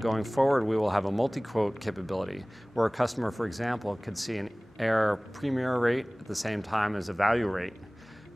Going forward, we will have a multi-quote capability where a customer, for example, could see an air premier rate at the same time as a value rate,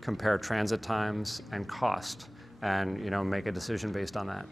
compare transit times and cost, and you know, make a decision based on that.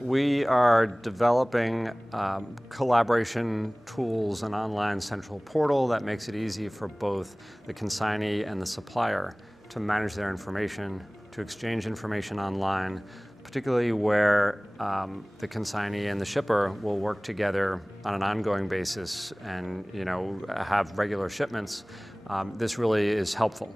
We are developing um, collaboration tools, an online central portal that makes it easy for both the consignee and the supplier to manage their information, to exchange information online, particularly where um, the consignee and the shipper will work together on an ongoing basis and you know, have regular shipments. Um, this really is helpful,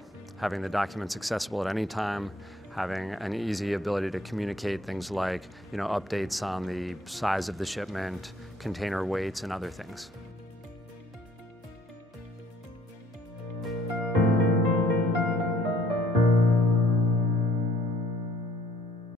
having the documents accessible at any time, having an easy ability to communicate things like you know, updates on the size of the shipment, container weights, and other things.